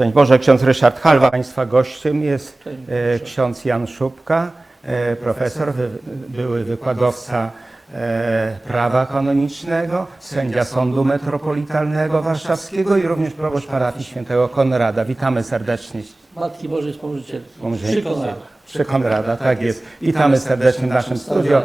Szczęść Boże, ksiądz Ryszard Halwa. Państwa gościem jest e, ksiądz Jan Szubka, e, profesor, wy, były wykładowca e, prawa kanonicznego, sędzia Sądu Metropolitalnego Warszawskiego i również proboszcz parafii świętego Konrada. Witamy serdecznie. Matki Bożej Wspomożyciel. Wspomożyciel. Przy Konrada. Przy Konrada, tak jest. Witamy serdecznie w naszym studio.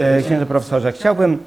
E, Księże profesorze, chciałbym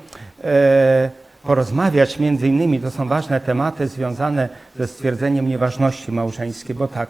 e, porozmawiać między innymi, to są ważne tematy związane ze stwierdzeniem nieważności małżeńskiej, bo tak,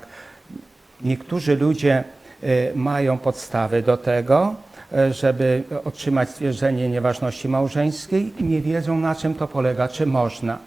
niektórzy ludzie e, mają podstawy do tego, e, żeby otrzymać stwierdzenie nieważności małżeńskiej i nie wiedzą na czym to polega, czy można.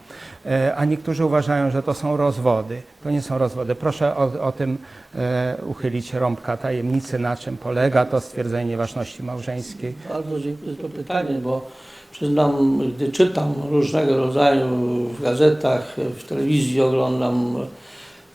E, A niektórzy uważają, że to są rozwody. To nie są rozwody. Proszę o, o tym uchylić rąbka tajemnicy, na czym polega to stwierdzenie nieważności małżeńskiej. Bardzo dziękuję za to pytanie, bo przyznam, gdy czytam różnego rodzaju w gazetach, w telewizji oglądam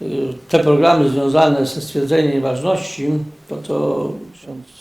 y, te programy związane ze stwierdzeniem ważności, to to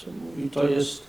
mówi, to jest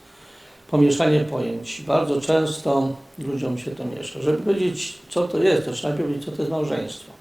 pomieszanie pojęć. Bardzo często ludziom się to miesza. Żeby powiedzieć, co to jest, to trzeba powiedzieć, co to jest małżeństwo.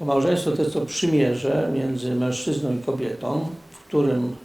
Bo małżeństwo to jest to przymierze między mężczyzną i kobietą, w którym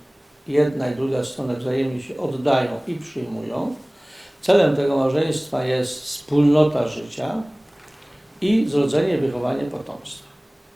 jedna i druga strona wzajemnie się oddają i przyjmują. Celem tego małżeństwa jest wspólnota życia i zrodzenie, wychowanie potomstwa.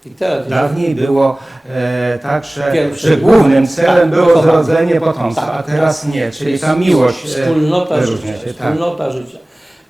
I teraz Dawniej było e, tak, że, Pierwsze- że głównym celem tak, było zrodzenie potomstwa, Tak, a teraz tak. nie, czyli ta miłość e, Wspólnota wyróżnia życia. się. Tak. Wspólnota życia.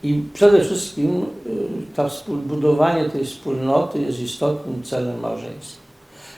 I przede wszystkim y, ta budowanie tej wspólnoty jest istotnym celem małżeństwa.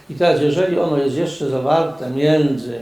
I teraz, jeżeli ono jest jeszcze zawarte między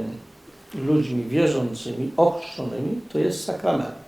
ludźmi wierzącymi, ochrzczonymi, to jest sakramentem.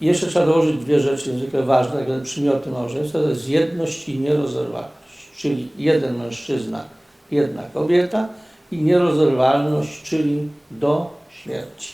I jeszcze trzeba dołożyć dwie rzeczy niezwykle ważne, jak przymioty małżeństwa, to jest jedność i nierozerwalność. Czyli jeden mężczyzna, jedna kobieta i nierozerwalność, czyli do śmierci.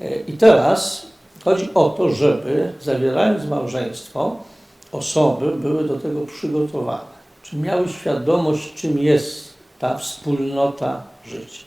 E, I teraz chodzi o to, żeby zawierając małżeństwo, osoby były do tego przygotowane. Czy miały świadomość, czym jest ta wspólnota życia.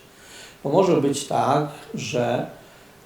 Bo może być tak, że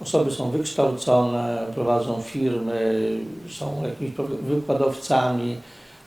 osoby są wykształcone, prowadzą firmy, są jakimiś wykładowcami,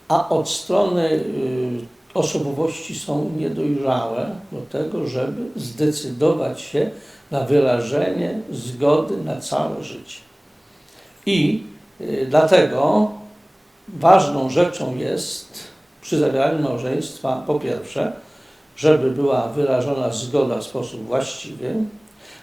a od strony y, osobowości są niedojrzałe do tego, żeby zdecydować się na wyrażenie zgody na całe życie. I y, dlatego ważną rzeczą jest przy zawieraniu małżeństwa, po pierwsze, żeby była wyrażona zgoda w sposób właściwy,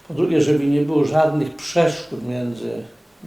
po drugie, żeby nie było żadnych przeszkód między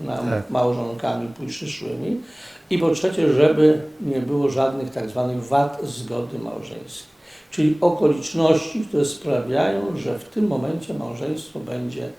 nam, Tak. małżonkami przyszłymi i po trzecie, żeby nie było żadnych tak zwanych wad zgody małżeńskiej. Czyli okoliczności, które sprawiają, że w tym momencie małżeństwo będzie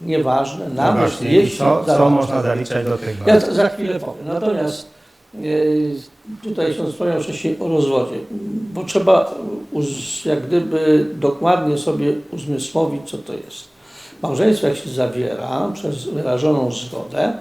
nieważne, No nawet właśnie, jeśli co, co można zaliczać do tego? Ja za chwilę powiem. Natomiast e, tutaj się wspomniał wcześniej o rozwodzie, bo trzeba jak gdyby dokładnie sobie uzmysłowić, co to jest. Małżeństwo jak się zawiera przez wyrażoną zgodę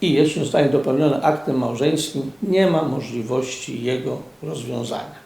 i jeśli zostanie dopełnione aktem małżeńskim, nie ma możliwości jego rozwiązania.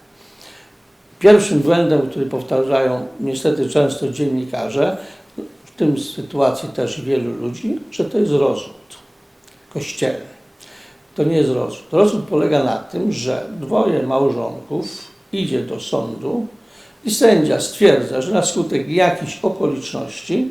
Pierwszym błędem, który powtarzają niestety często dziennikarze, w tym sytuacji też wielu ludzi, że to jest rozwód kościelny. To nie jest rozwód. Rozwód polega na tym, że dwoje małżonków idzie do sądu i sędzia stwierdza, że na skutek jakichś okoliczności,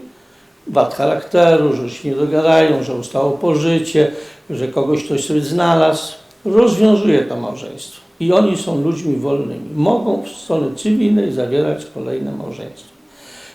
wad charakteru, że się nie dogadają, że ustało pożycie, że kogoś ktoś sobie znalazł, rozwiązuje to małżeństwo. I oni są ludźmi wolnymi. Mogą w strony cywilnej zawierać kolejne małżeństwo.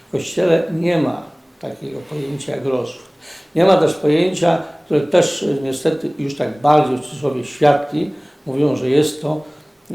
W Kościele nie ma takiego pojęcia jak rozwód. Nie ma też pojęcia, które też e, niestety już tak bardziej w cudzysłowie świadki mówią, że jest to e,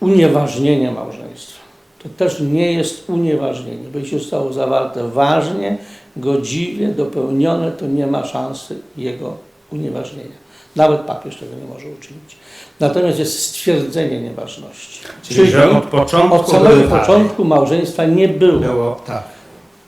unieważnienie małżeństwa. To też nie jest unieważnienie, jeśli zostało zawarte ważnie, godziwie, dopełnione, to nie ma szansy jego unieważnienia. Nawet papież tego nie może uczynić. Natomiast jest stwierdzenie nieważności. Czyli, że od początku od samego pary. początku małżeństwa nie było. Było, tak.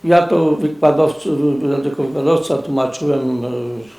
Ja to wykładowcy, jako wykładowca tłumaczyłem e,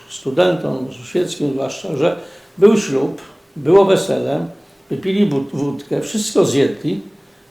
studentom świeckim zwłaszcza, że był ślub, było wesele, wypili wód- wódkę, wszystko zjedli,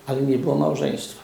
ale nie było małżeństwa.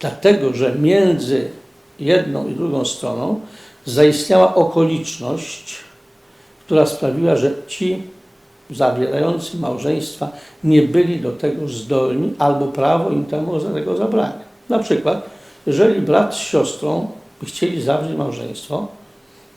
Dlatego, że między jedną i drugą stroną zaistniała okoliczność, która sprawiła, że ci zawierający małżeństwa nie byli do tego zdolni albo prawo im temu tego zabrania. Na przykład, jeżeli brat z siostrą chcieli zawrzeć małżeństwo,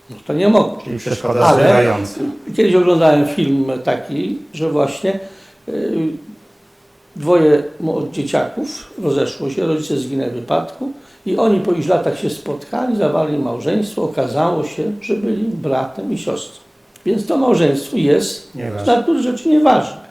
no to nie mogą. Czyli przeszkoda Ale- zbierająca. Kiedyś oglądałem film taki, że właśnie y, dwoje dzieciaków rozeszło się, rodzice zginęli w wypadku i oni po iluś latach się spotkali, zawarli małżeństwo, okazało się, że byli bratem i siostrą. Więc to małżeństwo jest z natury rzeczy nieważne.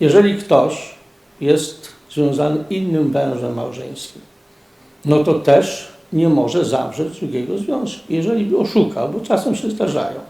Jeżeli ktoś jest związany innym wężem małżeńskim, no to też nie może zawrzeć drugiego związku. Jeżeli oszukał, bo czasem się zdarzają,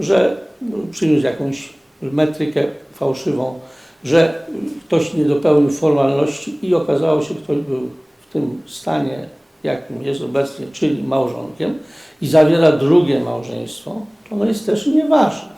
że no, przyniósł jakąś metrykę fałszywą, że ktoś nie dopełnił formalności i okazało się, ktoś był w tym stanie, jakim jest obecnie, czyli małżonkiem i zawiera drugie małżeństwo, to ono jest też nieważne.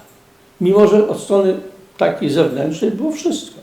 Mimo, że od strony takiej zewnętrznej było wszystko.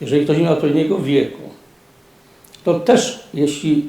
Jeżeli ktoś nie ma odpowiedniego wieku, to też jeśli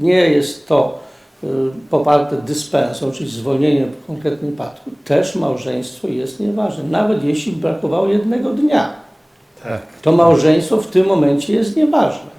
nie jest to y, poparte dyspensą, czyli zwolnieniem w konkretnym wypadku, też małżeństwo jest nieważne. Nawet jeśli brakowało jednego dnia, Tak. to małżeństwo w tym momencie jest nieważne.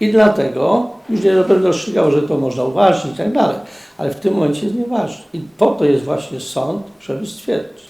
I dlatego, już nie będę rozstrzygał, że to można uważnić i tak dalej, ale w tym momencie jest nieważne. I po to jest właśnie sąd, żeby stwierdzić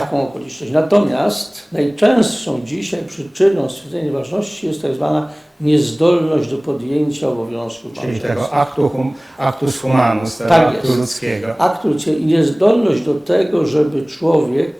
taką okoliczność. Natomiast najczęstszą dzisiaj przyczyną stwierdzenia nieważności jest tak zwana niezdolność do podjęcia obowiązku Czyli tego aktu, hum, actus humanus, tego Tak aktu jest. ludzkiego. Aktu ludzkiego i niezdolność do tego, żeby człowiek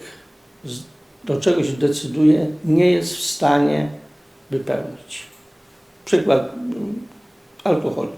do czegoś decyduje, nie jest w stanie wypełnić. Przykład alkoholik,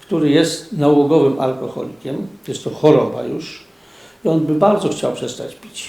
który jest nałogowym alkoholikiem, jest to choroba już, i on by bardzo chciał przestać pić.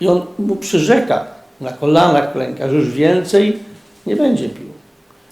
I on mu przyrzeka, na kolanach klęka, że już więcej nie będzie pił.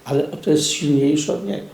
Ale to jest silniejsze od niego.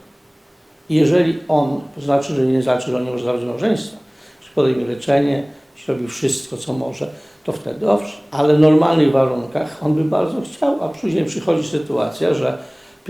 Jeżeli on, to znaczy, że nie znaczy, że on nie może zawarć małżeństwa, że podejmie leczenie, jeśli robi wszystko, co może, to wtedy owszem, ale w normalnych warunkach on by bardzo chciał, a później przychodzi sytuacja, że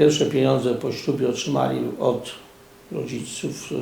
pierwsze pieniądze po ślubie otrzymali od rodziców, y,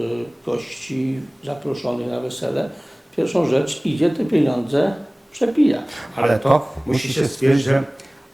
gości zaproszonych na wesele. Pierwszą rzecz, idzie te pieniądze, przepija. Ale to musi się stwierdzić, że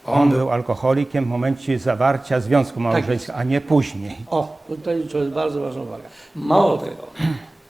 on był alkoholikiem w momencie zawarcia związku małżeńskiego, a nie później. O, tutaj to jest bardzo ważna uwaga. Mało tego,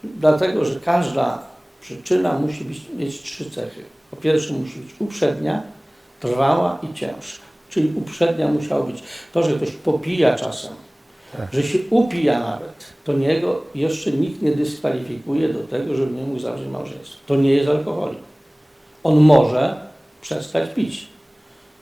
dlatego, że każda przyczyna musi być, mieć trzy cechy. Po pierwsze musi być uprzednia, trwała i ciężka. Czyli uprzednia musiało być to, że ktoś popija czasem, Tak. że się upija nawet, to niego jeszcze nikt nie dyskwalifikuje do tego, żeby nie mógł zawrzeć małżeństwa. To nie jest alkoholik. On może przestać pić.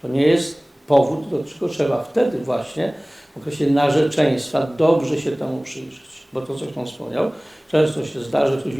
To nie jest powód, do czego trzeba wtedy właśnie w okresie narzeczeństwa dobrze się temu przyjrzeć. Bo to, co Pan wspomniał, często się zdarzy, ktoś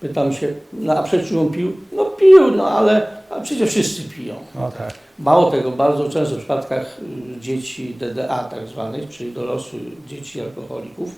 pytam się, no a przecież on pił? No pił, no ale a przecież wszyscy piją. No tak. Mało tego, bardzo często w przypadkach y, dzieci DDA tak zwanych, czyli dorosłych dzieci alkoholików,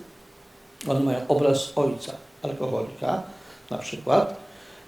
one mają obraz ojca alkoholika na przykład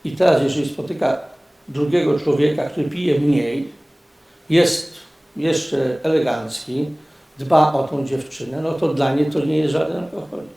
i teraz jeżeli spotyka drugiego człowieka, który pije mniej, jest jeszcze elegancki, dba o tą dziewczynę, no to dla niej to nie jest żaden alkoholik.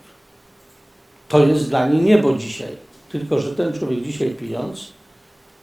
To jest dla niej niebo dzisiaj. Tylko, że ten człowiek dzisiaj pijąc,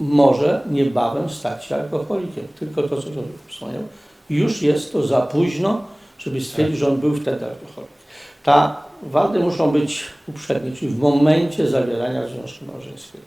może niebawem stać się alkoholikiem. Tylko to, co wspomniał, już jest to za późno, żeby stwierdzić, że on był wtedy alkoholikiem. Ta wady muszą być uprzednie, czyli w momencie zawierania związku małżeńskiego.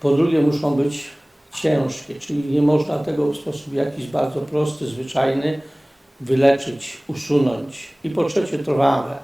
Po drugie, muszą być ciężkie, czyli nie można tego w sposób jakiś bardzo prosty, zwyczajny wyleczyć, usunąć. I po trzecie, trwałe,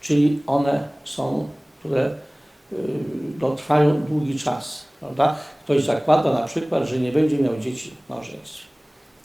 czyli one są, które y, no, trwają długi czas. Prawda? Ktoś zakłada na przykład, że nie będzie miał dzieci w małżeństwie.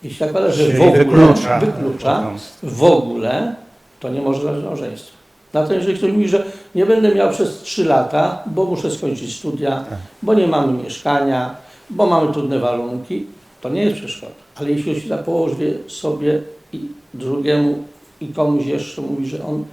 Jeśli zakłada, że Czyli w ogóle wyklucza. wyklucza w ogóle, to nie może zawarć małżeństwa. Natomiast jeżeli ktoś mówi, że nie będę miał przez 3 lata, bo muszę skończyć studia, Tak. bo nie mamy mieszkania, bo mamy trudne warunki, to nie jest przeszkoda. Ale jeśli ktoś zapołoży sobie i drugiemu i komuś jeszcze mówi, że on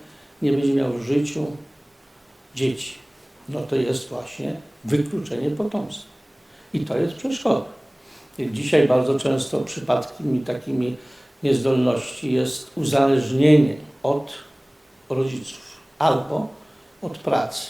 nie będzie miał w życiu dzieci, no to jest właśnie wykluczenie potomstwa. I to jest przeszkoda. Dzisiaj bardzo często przypadkami takimi niezdolności jest uzależnienie od rodziców albo od pracy.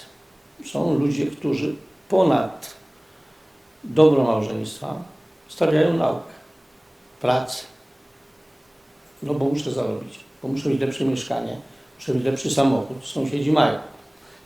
Są ludzie, którzy ponad dobro małżeństwa stawiają naukę. pracy. No bo muszę zarobić, bo muszę mieć lepsze mieszkanie, muszę mieć lepszy samochód, sąsiedzi mają.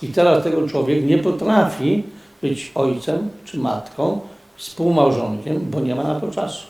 I teraz tego człowiek nie potrafi być ojcem czy matką, współmałżonkiem, bo nie ma na to czasu.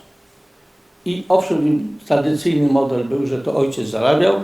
I owszem, tradycyjny model był, że to ojciec zarabiał,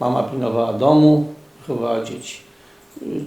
mama pilnowała domu, wychowywała dzieci.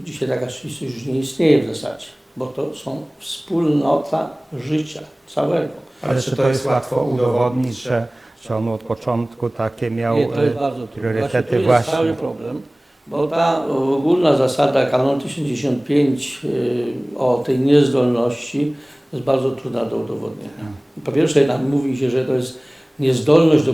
Dzisiaj taka rzeczywistość już nie istnieje w zasadzie, bo to są wspólnota życia całego. Ale czy to jest łatwo udowodnić, że, że on od początku takie miał Nie, to jest bardzo trudne. priorytety Właśnie, to jest cały właśnie? problem, bo ta ogólna zasada kanon 1095 y, o tej niezdolności jest bardzo trudna do udowodnienia. Po pierwsze nam mówi się, że to jest niezdolność do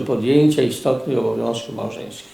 podjęcia istotnych obowiązków małżeńskich.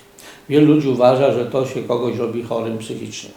Wielu ludzi uważa, że to się kogoś robi chorym psychicznie.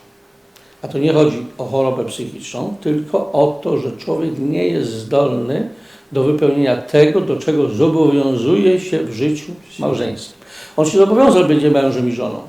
A to nie chodzi o chorobę psychiczną, tylko o to, że człowiek nie jest zdolny do wypełnienia tego, do czego zobowiązuje się w życiu małżeńskim. On się zobowiązał, będzie mężem i żoną,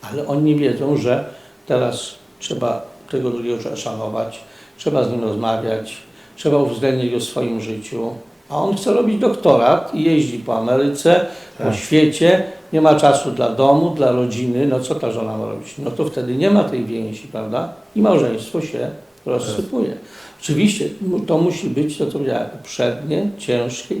ale oni wiedzą, że teraz trzeba tego drugiego trzeba szanować, trzeba z nim rozmawiać, trzeba uwzględnić go w swoim życiu. A on chce robić doktorat i jeździ po Ameryce, po Tak. świecie, nie ma czasu dla domu, dla rodziny, no co ta żona ma robić? No to wtedy nie ma tej więzi, prawda? I małżeństwo się rozsypuje. Oczywiście to musi być, to co powiedziałem, uprzednie, ciężkie i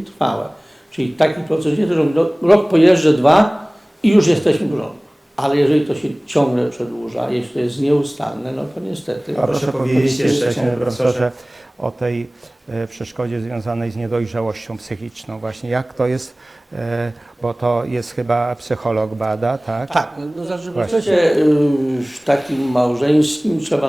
trwałe. Czyli taki proces nie to, że no, rok pojeżdżę, dwa i już jesteśmy w porządku. Ale jeżeli to się ciągle przedłuża, jeśli to jest nieustanne, no to niestety... A proszę powiedzieć jeszcze, księże profesorze, o tej e, przeszkodzie związanej z niedojrzałością psychiczną. Właśnie jak to jest, e, bo to jest chyba psycholog bada, tak? Tak, no znaczy w procesie y, takim małżeńskim trzeba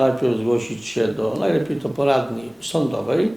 najpierw zgłosić się do, najlepiej to poradni sądowej.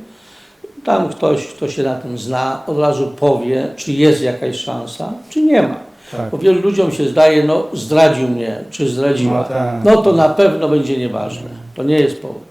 Tam ktoś, kto się na tym zna, od razu powie, czy jest jakaś szansa, czy nie ma. Tak. Bo wielu ludziom się zdaje, no zdradził mnie, czy zdradziła. No tak. No to na pewno będzie nieważne. To nie jest powód.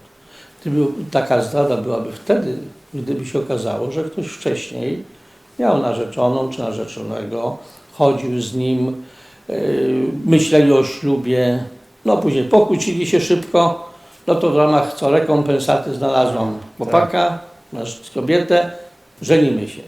Gdyby taka zdrada byłaby wtedy, gdyby się okazało, że ktoś wcześniej miał narzeczoną czy narzeczonego, chodził z nim, yy, myśleli o ślubie, no później pokłócili się szybko, no to w ramach co rekompensaty znalazłam chłopaka, masz kobietę, żenimy się.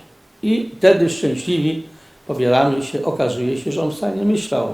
I wtedy szczęśliwi pobieramy się, okazuje się, że on wcale nie myślał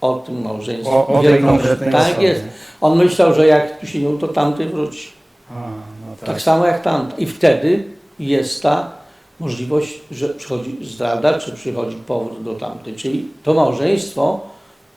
o tym małżeństwie. O- o tej konkretnej Tak osobie. jest. On myślał, że jak tu się nie to tamty wróci. A, no tak. Tak samo jak tamta. I wtedy jest ta możliwość, że przychodzi zdrada, czy przychodzi powrót do tamtej. Czyli to małżeństwo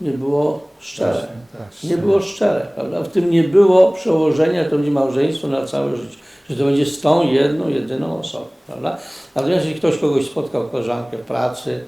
nie było szczere. Tak, Nie było szczere, prawda? W tym nie było przełożenia, to będzie małżeństwo na całe życie. Że to będzie z tą jedną, jedyną osobą, prawda? Natomiast jeśli ktoś kogoś spotkał, koleżankę pracy,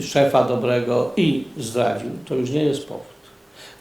szefa dobrego i zdradził, to już nie jest powód.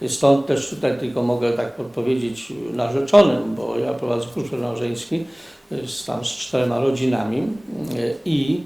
Stąd też tutaj tylko mogę tak podpowiedzieć narzeczonym, bo ja prowadzę kurs małżeński y, tam z czterema rodzinami y, i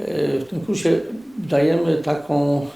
y, w tym kursie dajemy taką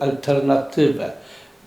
alternatywę.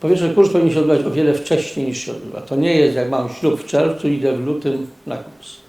Po pierwsze, kurs powinien się odbywać o wiele wcześniej niż się odbywa. To nie jest, jak mam ślub w czerwcu, idę w lutym na kurs.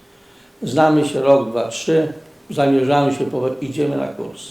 Znamy się rok, dwa, trzy, zamierzamy się, idziemy na kurs.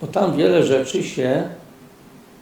Bo tam wiele rzeczy się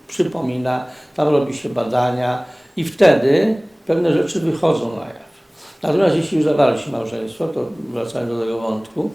przypomina, tam robi się badania i wtedy pewne rzeczy wychodzą na jaw. Natomiast jeśli już zawarliśmy małżeństwo, to wracając do tego wątku,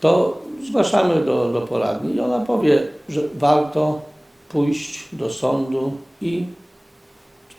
to zgłaszamy do, do poradni i ona powie, że warto pójść do sądu i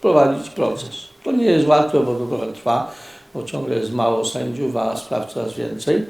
prowadzić proces. To nie jest łatwe, bo to trochę trwa, bo ciągle jest mało sędziów, a spraw coraz więcej.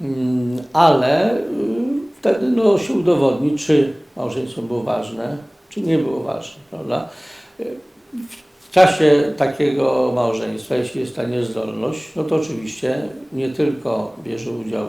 Mm, Ale y, wtedy no, się udowodni, czy małżeństwo było ważne, czy nie było ważne, prawda? W czasie takiego małżeństwa, jeśli jest ta niezdolność, no to oczywiście nie tylko bierze udział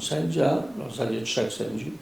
sędzia, w zasadzie trzech sędziów,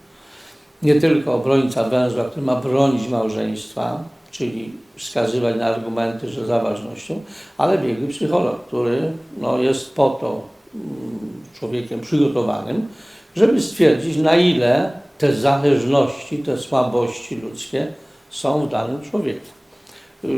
nie tylko obrońca węzła, który ma bronić małżeństwa, czyli wskazywać na argumenty, że za ważnością, ale biegły psycholog, który no, jest po to mm, człowiekiem przygotowanym, żeby stwierdzić, na ile te zależności, te słabości ludzkie są w danym człowieku.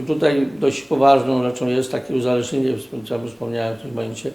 Tutaj dość poważną rzeczą jest takie uzależnienie, co wspomniałem w tym momencie,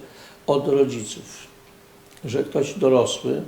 od rodziców. Że ktoś dorosły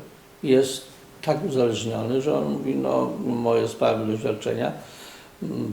jest tak uzależniony, że on mówi, no moje sprawy doświadczenia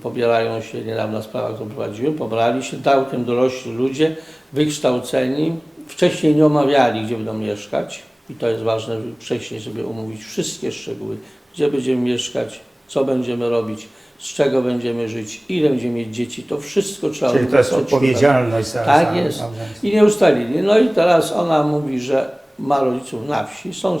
pobierają się, niedawna sprawa, którą prowadziłem, pobrali się całkiem dorośli ludzie, wykształceni, wcześniej nie omawiali, gdzie będą mieszkać. I to jest ważne, żeby wcześniej sobie umówić wszystkie szczegóły, gdzie będziemy mieszkać, co będziemy robić, z czego będziemy żyć, ile będziemy mieć dzieci, to wszystko trzeba Czyli to jest odpowiedzialność za, Tak za jest. I nie ustalili. No i teraz ona mówi, że ma rodziców na wsi, są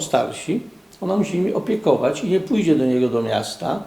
starsi, ona musi nimi opiekować i nie pójdzie do niego do miasta,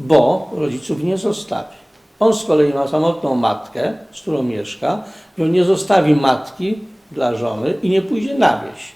bo rodziców nie zostawi. On z kolei ma samotną matkę, z którą mieszka, i on nie zostawi matki dla żony i nie pójdzie na wieś.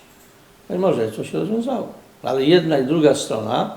No i może coś się rozwiązało. Ale jedna i druga strona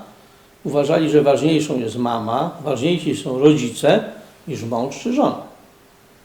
uważali, że ważniejszą jest mama, ważniejsi są rodzice niż mąż czy żona.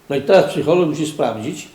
No i teraz psycholog musi sprawdzić,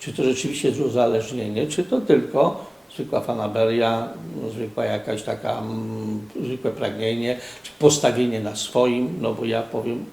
czy to rzeczywiście jest uzależnienie, czy to tylko zwykła fanaberia, zwykła jakaś taka, mm, zwykłe pragnienie, czy postawienie na swoim, no bo ja powiem,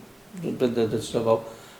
będę decydował,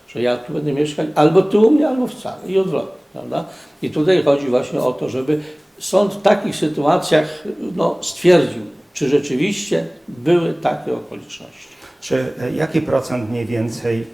że ja tu będę mieszkać, albo ty u mnie, albo wcale i odwrotnie, prawda? I tutaj chodzi właśnie o to, żeby sąd w takich sytuacjach no, stwierdził, czy rzeczywiście były takie okoliczności. Czy e, jaki procent mniej więcej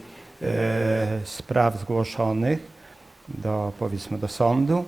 e, spraw zgłoszonych do, powiedzmy, do sądu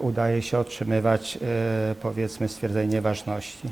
udaje się otrzymywać, e, powiedzmy, stwierdzenie ważności?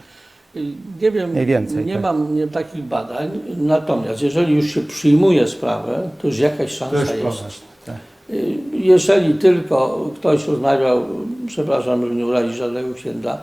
Nie wiem, Mniej więcej, nie tak. mam nie, takich badań, natomiast jeżeli już się przyjmuje sprawę, to już jakaś szansa jest. Tak. Y, Jeżeli tylko ktoś rozmawiał, przepraszam, żeby nie urazić żadnego księdza,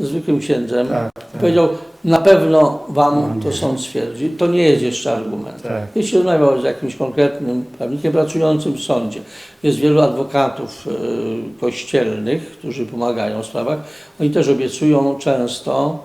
zwykłym księdzem, Tak, tak. powiedział, na pewno No wam nie. to sąd stwierdzi, to nie jest jeszcze argument. Tak. Jeśli rozmawiał z jakimś konkretnym prawnikiem pracującym w sądzie, jest wielu adwokatów y, kościelnych, którzy pomagają w sprawach, oni też obiecują często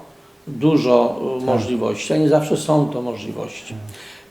dużo y, Tak. możliwości, a nie zawsze są to możliwości.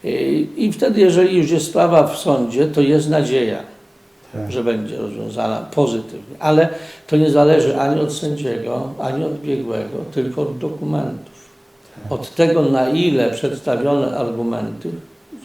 Y, I wtedy, jeżeli już jest sprawa w sądzie, to jest nadzieja Tak. że będzie rozwiązana pozytywnie. Ale to nie zależy ani od sędziego, ani od biegłego, tylko od dokumentów. Od tego, na ile przedstawione argumenty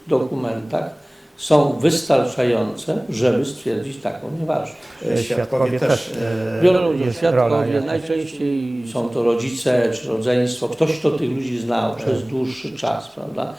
w dokumentach są wystarczające, żeby stwierdzić taką nieważność. E, Świadkowie też e, Biorą udział świadkowie, najczęściej są to rodzice czy rodzeństwo, ktoś, kto tych ludzi znał przez dłuższy czas, prawda?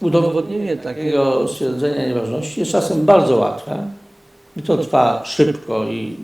Udowodnienie takiego stwierdzenia nieważności jest czasem bardzo łatwe i to trwa szybko i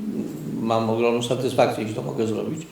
mam ogromną satysfakcję, jeśli to mogę zrobić.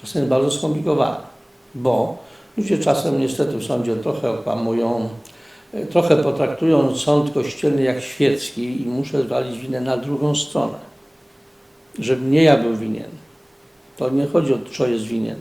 Czasem jest bardzo skomplikowane, bo ludzie czasem niestety w sądzie trochę okłamują, e, trochę potraktują sąd kościelny jak świecki i muszę zwalić winę na drugą stronę żebym nie ja był winien. To nie chodzi o to, co jest winien.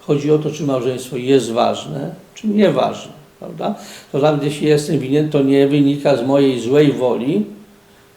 Chodzi o to, czy małżeństwo jest ważne, czy nieważne. Prawda? To nawet jeśli jestem winien, to nie wynika z mojej złej woli,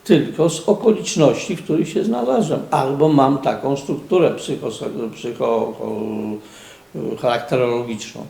tylko z okoliczności, w których się znalazłem. Albo mam taką strukturę psycho, psycho,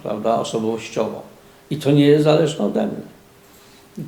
prawda, osobowościową. I to nie jest zależne ode mnie.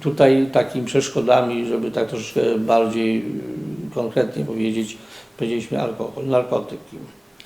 Tutaj takimi przeszkodami, żeby tak troszkę bardziej y, konkretnie powiedzieć, powiedzieliśmy alkohol, narkotyki,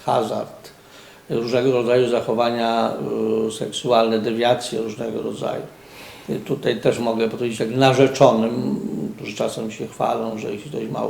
hazard, różnego rodzaju zachowania y, seksualne, dewiacje różnego rodzaju. Y, Tutaj też mogę powiedzieć jak narzeczonym, którzy czasem się chwalą, że jeśli ktoś ma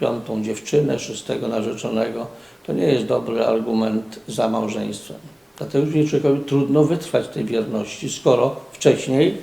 piątą dziewczynę, szóstego narzeczonego, to nie jest dobry argument za małżeństwem. Dlatego człowiekowi trudno wytrwać tej wierności, skoro wcześniej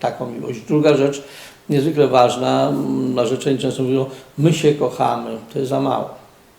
taką miłość. Druga rzecz, niezwykle ważna, m, narzeczeni często mówią, my się kochamy, to jest za mało.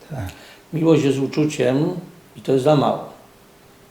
Tak. Miłość jest uczuciem i to jest za mało.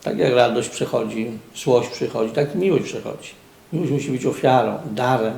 Tak jak radość przychodzi, złość przychodzi, tak i miłość przychodzi. Miłość musi być ofiarą, darem.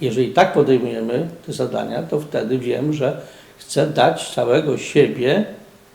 Jeżeli tak podejmujemy te zadania, to wtedy wiem, że chcę dać całego siebie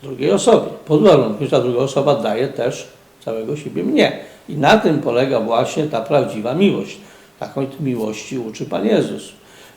drugiej osobie. Pod warunkiem, że ta druga osoba daje też całego siebie mnie. I na tym polega właśnie ta prawdziwa miłość. Taką miłości uczy Pan Jezus.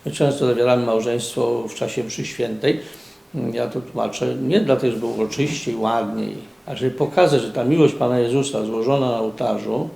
My często zawieramy małżeństwo w czasie mszy świętej. Ja to tłumaczę nie dlatego, żeby było czyściej, ładniej, a żeby pokazać, że ta miłość Pana Jezusa złożona na ołtarzu,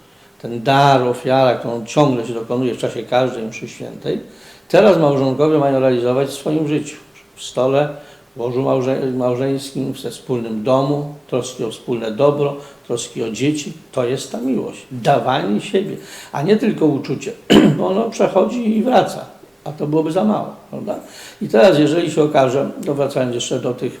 ten dar, ofiara, którą ciągle się dokonuje w czasie każdej mszy świętej, teraz małżonkowie mają realizować w swoim życiu. W stole, w łożu małże, małżeńskim, we wspólnym domu, troski o wspólne dobro, troski o dzieci. To jest ta miłość. Dawanie siebie, a nie tylko uczucie, bo ono przechodzi i wraca. A to byłoby za mało, prawda? I teraz, jeżeli się okaże, to wracając jeszcze do tych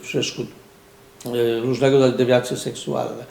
przeszkód, y, różnego rodzaju dewiacje seksualne,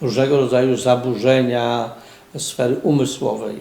różnego rodzaju zaburzenia sfery umysłowej,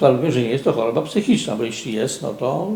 warunkiem, że nie jest to choroba psychiczna, bo jeśli jest, no to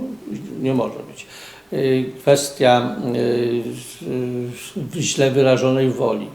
nie może być. Y, Kwestia y, y, źle wyrażonej woli.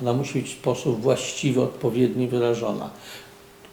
Ona musi być w sposób właściwy, odpowiedni wyrażona.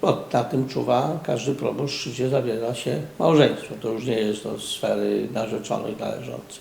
Od, na tym czuwa każdy proboszcz, gdzie zawiera się małżeństwo. To już nie jest do sfery narzeczonych należące.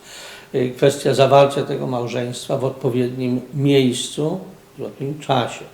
Kwestia zawarcia tego małżeństwa w odpowiednim miejscu, w odpowiednim czasie.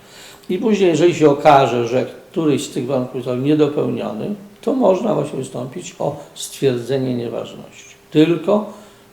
I później, jeżeli się okaże, że któryś z tych warunków został niedopełniony, to można właśnie wystąpić o stwierdzenie nieważności. Tylko,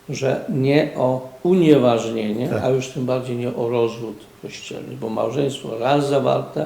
że nie o unieważnienie, Tak. a już tym bardziej nie o rozwód kościelny, bo małżeństwo raz zawarte,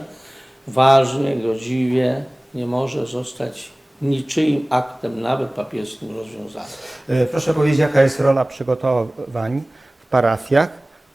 ważnie, godziwie, nie może zostać niczyim aktem, nawet papieskim, rozwiązane. E, Proszę powiedzieć, jaka jest rola przygotowań w parafiach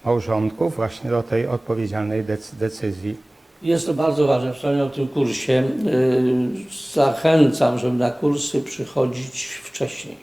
małżonków właśnie do tej odpowiedzialnej dec- decyzji? Jest to bardzo ważne. Wspomniałem o tym kursie. Yy, Zachęcam, żeby na kursy przychodzić wcześniej,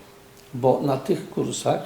bo na tych kursach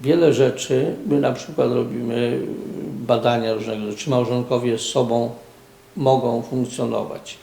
wiele rzeczy, my na przykład robimy badania różnego, czy małżonkowie z sobą mogą funkcjonować.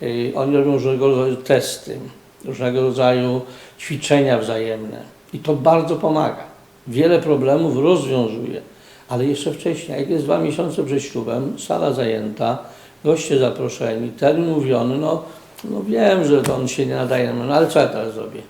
Yy, Oni robią różnego rodzaju testy, różnego rodzaju ćwiczenia wzajemne i to bardzo pomaga. Wiele problemów rozwiązuje, ale jeszcze wcześniej, jak jest dwa miesiące przed ślubem, sala zajęta, goście zaproszeni, termin mówiony, no, no wiem, że to on się nie nadaje, no ale co ja teraz zrobię?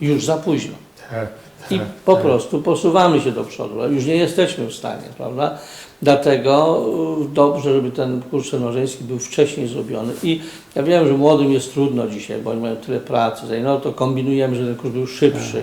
Już za późno. Tak, I tak, po tak. prostu posuwamy się do przodu, ale już nie jesteśmy w stanie, prawda? Dlatego y, dobrze, żeby ten kurs małżeński był wcześniej zrobiony. I ja wiem, że młodym jest trudno dzisiaj, bo oni mają tyle pracy, no to kombinujemy, że ten kurs był szybszy,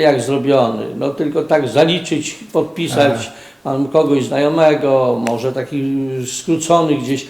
jak zrobiony. No tylko tak zaliczyć, podpisać, mam kogoś znajomego, może taki skrócony gdzieś.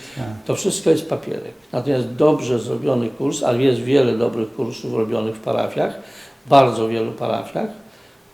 To wszystko jest papierek. Natomiast dobrze zrobiony kurs, ale jest wiele dobrych kursów robionych w parafiach, bardzo wielu parafiach,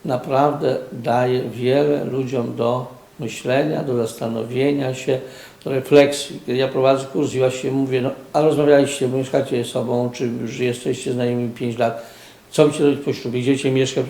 naprawdę daje wiele ludziom do myślenia, do zastanowienia się, do refleksji. Kiedy ja prowadzę kurs i właśnie mówię, no, a rozmawialiście, bo mieszkacie ze sobą, czy już jesteście znajomymi 5 lat, co będziecie robić po ślubie, gdzie cię mieszka?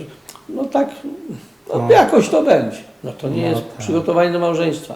No tak, no, No. jakoś to będzie. No to nie No jest tak. przygotowanie do małżeństwa,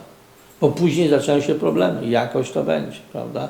bo później zaczynają się problemy, jakoś to będzie, prawda?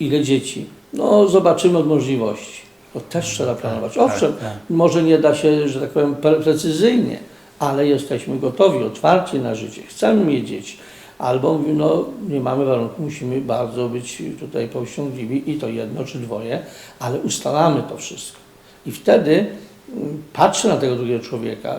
Ile dzieci? No zobaczymy od możliwości. To też trzeba planować. tak, Owszem, tak. może nie da się, że tak powiem, pre- precyzyjnie, ale jesteśmy gotowi, otwarci na życie, chcemy mieć dzieci. Albo mówimy, no nie mamy warunku, musimy bardzo być tutaj powściągliwi i to jedno czy dwoje, ale ustalamy to wszystko. I wtedy patrzę na tego drugiego człowieka.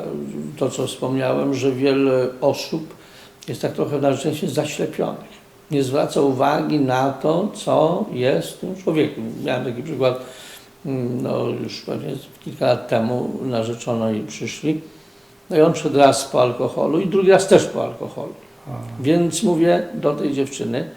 To, co wspomniałem, że wiele osób jest tak trochę w narzeczeństwie zaślepionych. Nie zwraca uwagi na to, co jest w tym człowieku. Miałem taki przykład, mm, no już pewnie kilka lat temu narzeczono i przyszli. No i on przed raz po alkoholu i drugi raz też po alkoholu. Więc mówię do tej dziewczyny,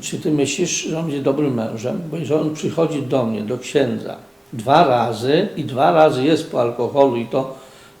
czy ty myślisz, że on będzie dobrym mężem? Bo jeżeli on przychodzi do mnie, do księdza, dwa razy i dwa razy jest po alkoholu i to,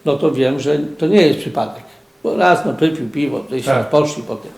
no to wiem, że to nie jest przypadek. Bo raz no wypił piwo, tutaj się Tak. poszli po tym.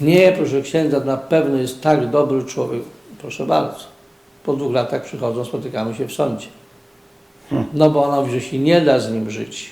Nie, proszę księdza, na pewno jest tak dobry człowiek. Proszę bardzo. Po dwóch latach przychodzą, spotykamy się w sądzie. No bo ona mówi, że się nie da z nim żyć,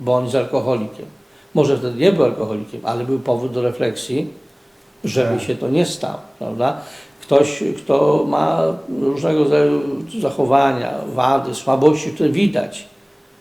bo on jest alkoholikiem. Może wtedy nie był alkoholikiem, ale był powód do refleksji, żeby Tak. się to nie stało, prawda? Ktoś, kto ma różnego rodzaju zachowania, wady, słabości, które widać,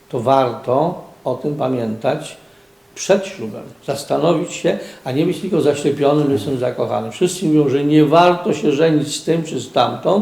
to warto o tym pamiętać przed ślubem, zastanowić się, a nie być tylko zaślepionym, jestem zakochany. Wszyscy mówią, że nie warto się żenić z tym czy z tamtą,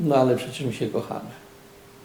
no ale przecież my się kochamy.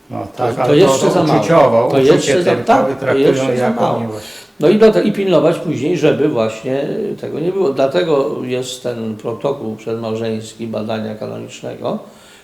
No To- tak, to ale jeszcze za mało. To jeszcze za- tylko tak, to jeszcze za mało. miłość. No i, te, i pilnować później, żeby właśnie tego nie było. Dlatego jest ten protokół przedmałżeński badania kanonicznego,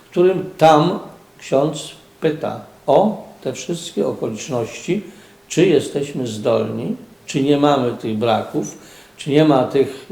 w którym tam ksiądz pyta o te wszystkie okoliczności, czy jesteśmy zdolni, czy nie mamy tych braków, czy nie ma tych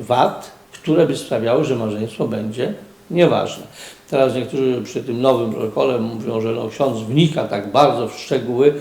wad, które by sprawiały, że małżeństwo będzie nieważne. Teraz niektórzy przy tym nowym protokole mówią, że no, ksiądz wnika tak bardzo w szczegóły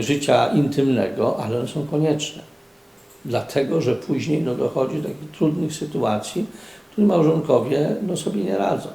życia intymnego, ale one są konieczne. Dlatego, że później no, dochodzi do takich trudnych sytuacji, których małżonkowie no, sobie nie radzą.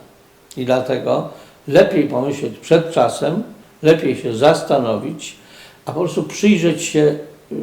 I dlatego lepiej pomyśleć przed czasem, lepiej się zastanowić, a po prostu przyjrzeć się y,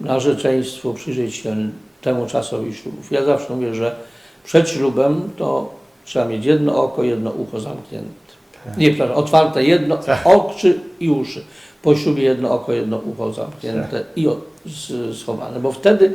narzeczeństwu, przyjrzeć się temu czasowi ślubów. Ja zawsze mówię, że przed ślubem to trzeba mieć jedno oko, jedno ucho zamknięte. Tak. Nie, przepraszam, otwarte jedno Tak. oczy i uszy. Po ślubie jedno oko, jedno ucho zamknięte i o- z- schowane, bo wtedy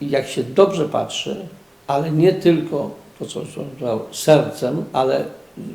I jak się dobrze patrzy, ale nie tylko to, co powiedział, sercem, ale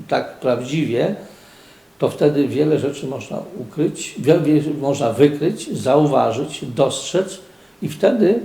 tak prawdziwie, to wtedy wiele rzeczy można ukryć, wiele, wiele można wykryć, zauważyć, dostrzec i wtedy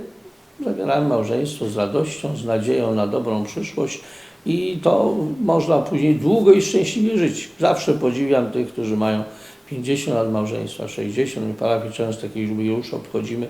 zawieramy małżeństwo z radością, z nadzieją na dobrą przyszłość i to można później długo i szczęśliwie żyć. Zawsze podziwiam tych, którzy mają 50 lat małżeństwa, 60, my parafii często takie jubileusze obchodzimy.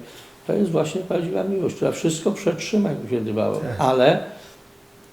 To jest właśnie prawdziwa miłość, która wszystko przetrzyma, jak kiedy Paweł. Tak. Ale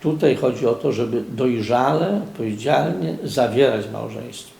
tutaj chodzi o to, żeby dojrzale, odpowiedzialnie zawierać małżeństwo.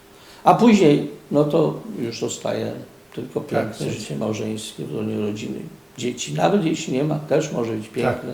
A później, no to już zostaje tylko piękne Tak, życie małżeńskie w gronie rodziny. Dzieci, nawet jeśli nie ma, też może być piękne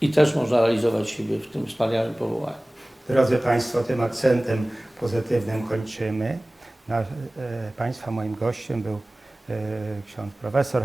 i też można realizować siebie w tym wspaniałym powołaniu. Drodzy Państwo, tym akcentem pozytywnym kończymy. E, państwa moim gościem był e, ksiądz profesor,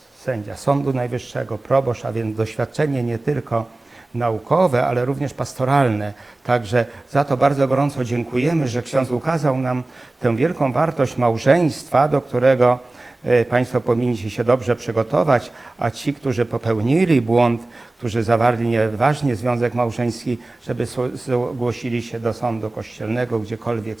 sędzia Sądu Najwyższego, proboszcz, a więc doświadczenie nie tylko naukowe, ale również pastoralne. Także za to bardzo gorąco dziękujemy, że ksiądz ukazał nam tę wielką wartość małżeństwa, do którego e, Państwo powinniście się dobrze przygotować, a ci, którzy popełnili błąd, którzy zawarli nieważnie związek małżeński, żeby zgłosili się do sądu kościelnego, gdziekolwiek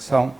są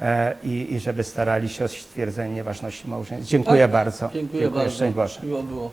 e, i, i żeby starali się o stwierdzenie ważności małżeństwa. Dziękuję Tak, bardzo. Dziękuję, bardzo. Szczęść Boże. Miło było.